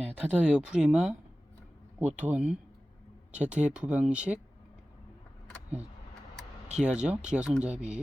네, 타다데오 프리마 5톤 ZF 방식 네, 기아죠? 기아 손잡이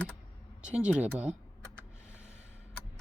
체인지 레바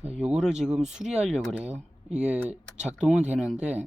네, 요거를 지금 수리하려고 그래요. 이게 작동은 되는데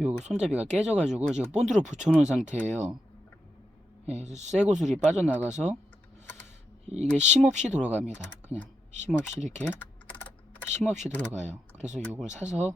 요 손잡이가 깨져 가지고 지금 본드로 붙여 놓은 상태예요. 예, 새 고슬이 빠져나가서 이게 힘없이 돌아갑니다. 그냥 힘없이 이렇게 힘없이 들어가요. 그래서 이걸 사서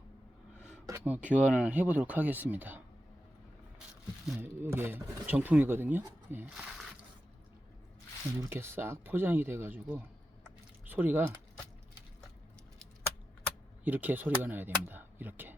어, 교환을 해 보도록 하겠습니다. 네, 이게 정품이거든요. 예. 이렇게 싹 포장이 돼 가지고 소리가 이렇게 소리가 나야 됩니다. 이렇게.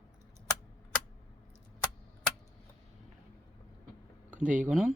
근데 이거는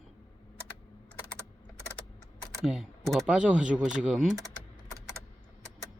예, 뭐가 빠져 가지고 지금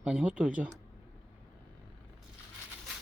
많이 헛돌죠.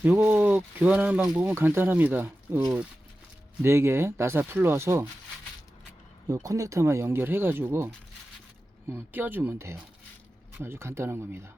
요거 교환하는 방법은 간단합니다. 요 4개 나사 풀러와서 요 커넥터만 연결해 가지고 어, 껴주면 돼요. 아주 간단한 겁니다.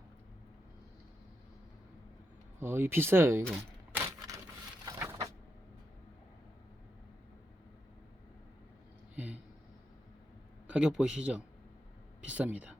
어, 이 비싸요, 이거. 예. 가격 보시죠? 비쌉니다.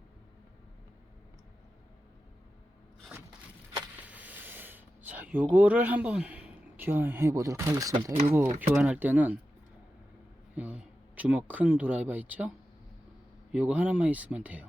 자, 요거를 한번 교환해 보도록 하겠습니다. 요거 교환할 때는 요 주먹 큰 드라이버 있죠? 요거 하나만 있으면 돼요.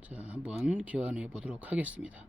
자, 한번 교환해 보도록 하겠습니다.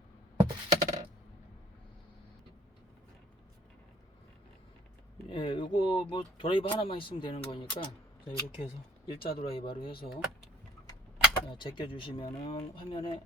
예, 요거 뭐 드라이버 하나만 있으면 되는 거니까 자, 이렇게 해서 일자 드라이버로 해서 자, 제껴 주시면은 화면에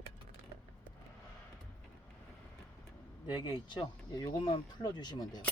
4개 있죠? 예, 요것만 풀러 주시면 돼요.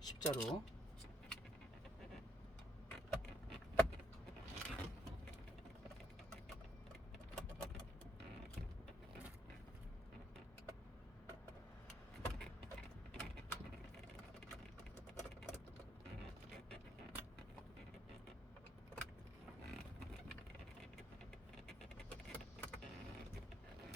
십자로.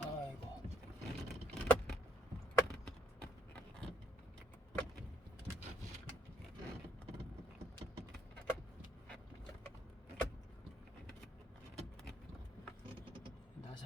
아이고.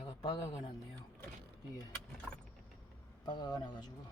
나사가 빠가가 났네요. 이게 빠가가 나가지고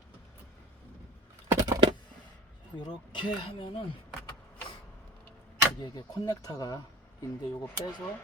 이렇게 하면은 이게, 이게 커넥터가 있는데 요거 빼서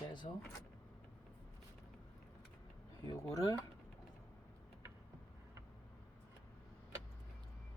빼서 요거를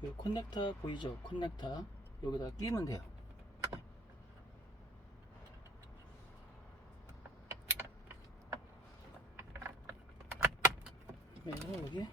요 커넥터 보이죠? 커넥터 여기다 끼면 돼요. 그래서 여기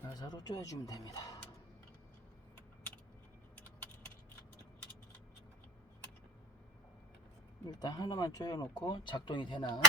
나사로 조여주면 됩니다. 일단 하나만 조여놓고 작동이 되나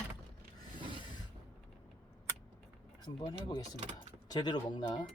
한번 해보겠습니다. 제대로 먹나?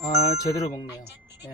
아 제대로 먹네요. 안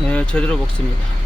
네 제대로 먹습니다.